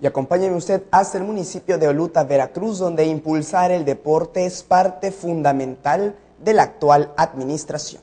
Y acompáñeme usted hasta el municipio de Oluta, Veracruz, donde impulsar el deporte es parte fundamental de la actual administración.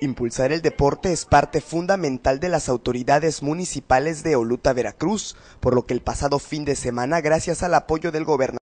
Impulsar el deporte es parte fundamental de las autoridades municipales de Oluta, Veracruz, por lo que el pasado fin de semana, gracias al apoyo del gobernador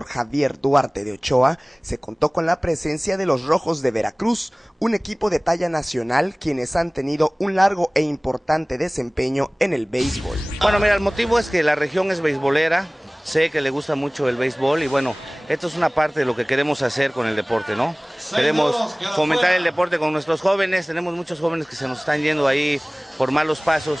Javier Duarte de Ochoa, se contó con la presencia de los Rojos de Veracruz, un equipo de talla nacional quienes han tenido un largo e importante desempeño en el béisbol. Bueno, mira, el motivo es que la región es beisbolera, sé que le gusta mucho el béisbol y bueno, esto es una parte de lo que queremos hacer con el deporte, ¿no? Queremos fomentar el deporte con nuestros jóvenes, tenemos muchos jóvenes que se nos están yendo ahí por malos pasos,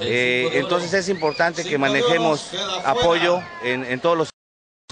eh, entonces es importante que manejemos apoyo en, en todos los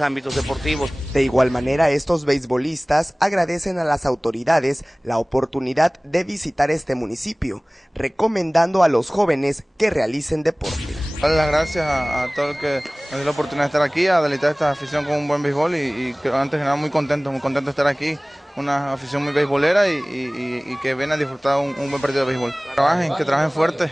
ámbitos deportivos. De igual manera, estos beisbolistas agradecen a las autoridades la oportunidad de visitar este municipio, recomendando a los jóvenes que realicen deporte. Darle las gracias a, todo el que me dio la oportunidad de estar aquí, a deleitar esta afición con un buen béisbol y, que antes de nada muy contento, muy contento de estar aquí, una afición muy beisbolera y, que ven a disfrutar un, buen partido de béisbol. Trabajen, que trabajen fuerte,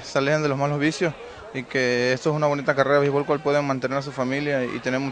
salen de los malos vicios y que esto es una bonita carrera de béisbol cual pueden mantener a su familia y tener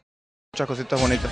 muchas cositas bonitas.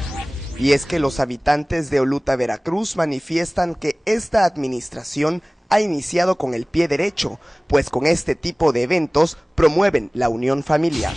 Y es que los habitantes de Oluta, Veracruz manifiestan que esta administración ha iniciado con el pie derecho, pues con este tipo de eventos promueven la unión familiar.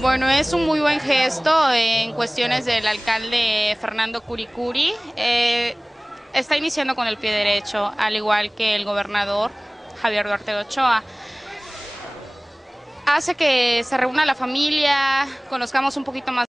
Bueno, es un muy buen gesto en cuestiones del alcalde Fernando Curicuri. Eh, está iniciando con el pie derecho, al igual que el gobernador Javier Duarte de Ochoa. Hace que se reúna la familia, conozcamos un poquito más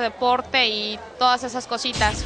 deporte y todas esas cositas.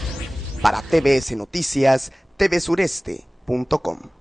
Para TBS Noticias, tvsureste.com.